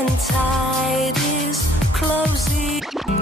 and tide is closing.